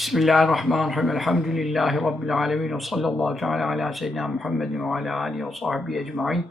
Bismillahirrahmanirrahim. Elhamdülillahi Rabbil alemin. Ve sallallahu teala ala seyyidina Muhammedin ve ala alihi ve sahbihi ecmain.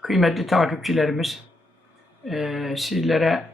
Kıymetli takipçilerimiz, eee, sizlere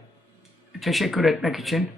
teşekkür etmek için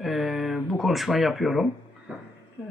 eee, bu konuşmayı yapıyorum. Eee,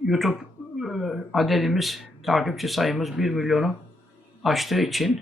YouTube eee, adedimiz, takipçi sayımız 1 milyonu aştığı için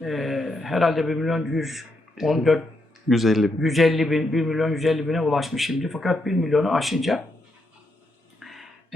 eee, herhalde 1 milyon 114 150 bin. 150 bin, 1 milyon 150 bine ulaşmış şimdi. Fakat 1 milyonu aşınca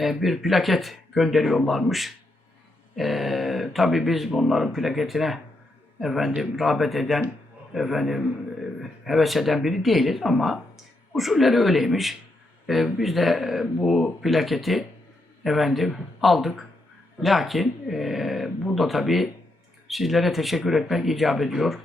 e, bir plaket gönderiyorlarmış. E, tabii biz bunların plaketine efendim rağbet eden, efendim e, heves eden biri değiliz ama usulleri öyleymiş. E, biz de e, bu plaketi efendim aldık. Lakin e, burada tabii sizlere teşekkür etmek icap ediyor.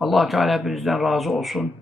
allah Teala hepinizden razı olsun.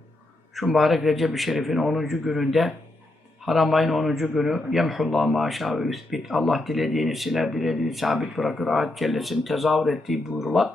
Şu mübarek Recep-i Şerif'in 10. gününde Haram ayın 10. günü yemhullah maşa ve yüsbit. Allah dilediğini siler, dilediğini sabit bırakır. Ayet kellesinin tezahür ettiği buyurular.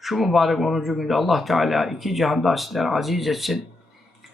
Şu mübarek 10. günde Allah Teala iki cihanda sizler aziz etsin.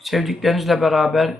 Sevdiklerinizle beraber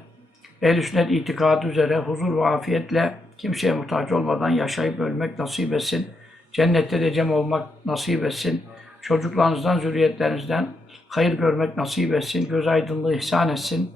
ehl sünnet itikadı üzere huzur ve afiyetle kimseye muhtaç olmadan yaşayıp ölmek nasip etsin. Cennette de cem olmak nasip etsin. Çocuklarınızdan, zürriyetlerinizden hayır görmek nasip etsin. Göz aydınlığı ihsan etsin.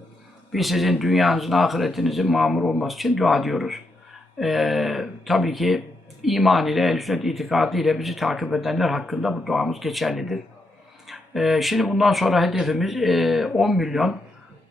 Biz sizin dünyanızın, ahiretinizin mamur olması için dua ediyoruz. Ee, tabii ki iman ile, ehl sünnet itikadı ile bizi takip edenler hakkında bu duamız geçerlidir. Ee, şimdi bundan sonra hedefimiz e, 10 milyon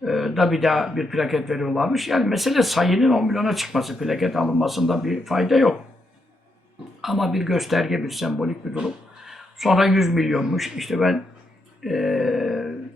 e, da bir daha bir plaket veriyorlarmış. Yani mesele sayının 10 milyona çıkması, plaket alınmasında bir fayda yok. Ama bir gösterge, bir sembolik bir durum. Sonra 100 milyonmuş. İşte ben eee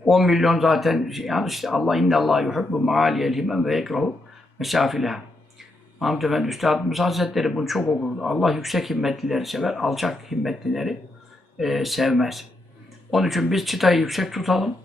10 milyon zaten şey, yani işte Allah inna Allah yuhibbu maaliyel himen ve yekrahu mesafileha. Mahmud Efendi Üstadımız Hazretleri bunu çok okurdu. Allah yüksek himmetlileri sever, alçak himmetlileri eee, sevmez. Onun için biz çıtayı yüksek tutalım.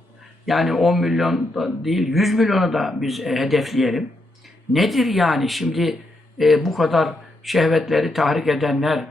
Yani 10 milyon da değil, 100 milyonu da biz e, hedefleyelim. Nedir yani şimdi e, bu kadar şehvetleri tahrik edenler,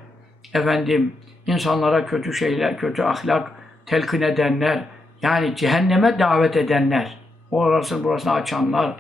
efendim insanlara kötü şeyler, kötü ahlak telkin edenler, yani cehenneme davet edenler, orasını burasını açanlar,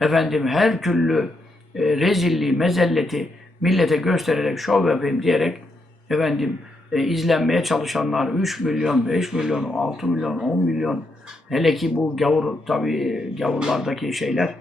efendim her türlü e, rezilliği, mezelleti millete göstererek, şov yapayım diyerek efendim e, izlenmeye çalışanlar 3 milyon, 5 milyon, 6 milyon, 10 milyon hele ki bu gavur tabii gavurlardaki şeyler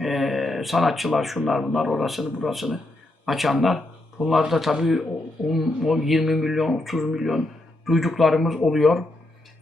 e, sanatçılar şunlar bunlar orasını burasını açanlar bunlar da tabii 10, 10, 20 milyon 30 milyon duyduklarımız oluyor.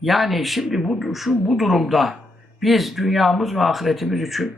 Yani şimdi bu şu bu durumda biz dünyamız ve ahiretimiz için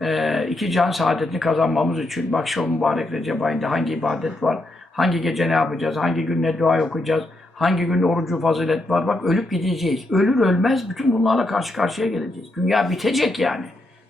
e, iki can saadetini kazanmamız için bak şu mübarek Recep ayında hangi ibadet var, hangi gece ne yapacağız, hangi gün ne dua okuyacağız, hangi gün orucu fazilet var. Bak ölüp gideceğiz. Ölür ölmez bütün bunlarla karşı karşıya geleceğiz. Dünya bitecek yani.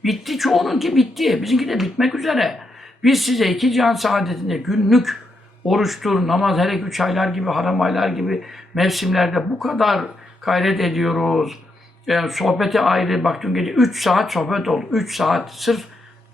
Bitti çoğununki bitti. Bizimki de bitmek üzere. Biz size iki can saadetinde günlük oruçtur, namaz hele üç aylar gibi, haram aylar gibi mevsimlerde bu kadar gayret ediyoruz. Yani sohbete ayrı, bak dün gece 3 saat sohbet oldu. 3 saat sırf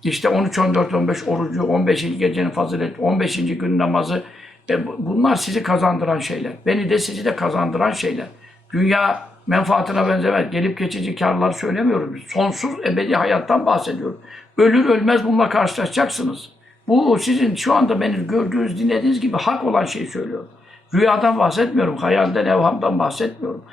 işte 13, 14, 15 orucu, 15. gecenin fazilet, 15. gün namazı. E bu- bunlar sizi kazandıran şeyler. Beni de sizi de kazandıran şeyler. Dünya menfaatine benzemez. Gelip geçici karlar söylemiyoruz biz. Sonsuz ebedi hayattan bahsediyoruz. Ölür ölmez bununla karşılaşacaksınız. Bu sizin şu anda beni gördüğünüz, dinlediğiniz gibi hak olan şeyi söylüyorum. Rüyadan bahsetmiyorum, hayalden, evhamdan bahsetmiyorum.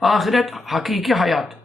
Ahiret hakiki hayat.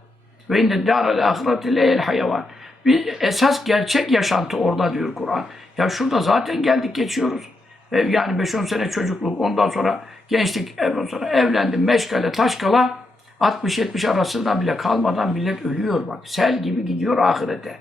Ve inne dârel ahireti leyel hayvan. Bir esas gerçek yaşantı orada diyor Kur'an. Ya şurada zaten geldik geçiyoruz. Yani 5-10 sene çocukluk, ondan sonra gençlik, ondan sonra evlendim, meşgale, taşkala 60-70 arasında bile kalmadan millet ölüyor bak. Sel gibi gidiyor ahirete.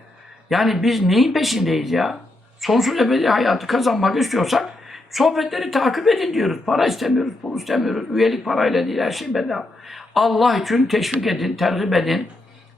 Yani biz neyin peşindeyiz ya? Sonsuz ebedi hayatı kazanmak istiyorsak sohbetleri takip edin diyoruz. Para istemiyoruz, pul istemiyoruz. Üyelik parayla değil, her şey bedava. Allah için teşvik edin, tergip edin.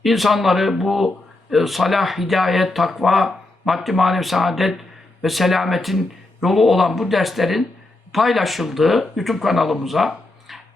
İnsanları bu e, salah, hidayet, takva, maddi manevi saadet ve selametin yolu olan bu derslerin paylaşıldığı YouTube kanalımıza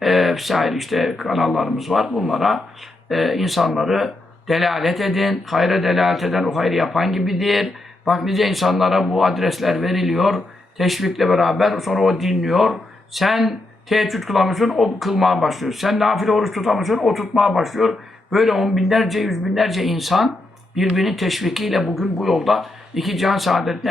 e, vesaire işte kanallarımız var. Bunlara e, insanları delalet edin. Hayra delalet eden o hayrı yapan gibidir. Bak nice insanlara bu adresler veriliyor. Teşvikle beraber sonra o dinliyor. Sen teheccüd kılamıyorsun, o kılmaya başlıyor. Sen nafile oruç tutamıyorsun, o tutmaya başlıyor. Böyle on binlerce, yüz binlerce insan birbirinin teşvikiyle bugün bu yolda iki can saadetine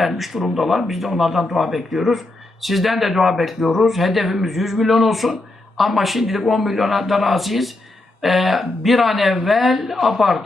ermiş durumdalar. Biz de onlardan dua bekliyoruz. Sizden de dua bekliyoruz. Hedefimiz 100 milyon olsun. Ama şimdilik 10 milyona da razıyız. Ee, bir an evvel apar,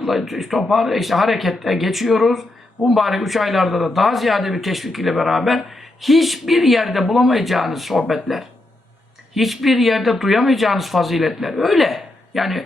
topar, işte harekette geçiyoruz. Bu mübarek 3 aylarda da daha ziyade bir teşvik ile beraber hiçbir yerde bulamayacağınız sohbetler, hiçbir yerde duyamayacağınız faziletler. Öyle. Yani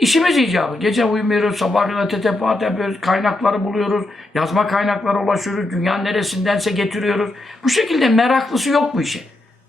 işimiz icabı. Gece uyumuyoruz, sabah tetepat yapıyoruz, kaynakları buluyoruz, yazma kaynaklara ulaşıyoruz, dünyanın neresindense getiriyoruz. Bu şekilde meraklısı yok bu işe.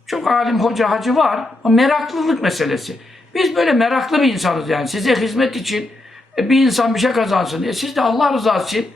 Çok alim hoca hacı var ama meraklılık meselesi. Biz böyle meraklı bir insanız yani. Size hizmet için e, bir insan bir şey kazansın diye. Siz de Allah rızası için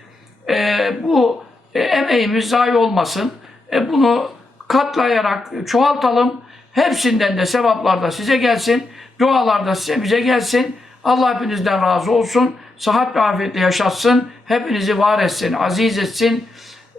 e, bu e, emeğimiz zayi olmasın. E, bunu katlayarak çoğaltalım. Hepsinden de sevaplar da size gelsin. Dualar da size bize gelsin. Allah hepinizden razı olsun. Sıhhat ve afiyetle yaşatsın. Hepinizi var etsin, aziz etsin.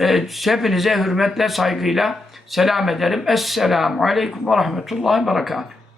E, hepinize hürmetle, saygıyla selam ederim. Esselamu Aleyküm ve Rahmetullahi ve Berekatuhu.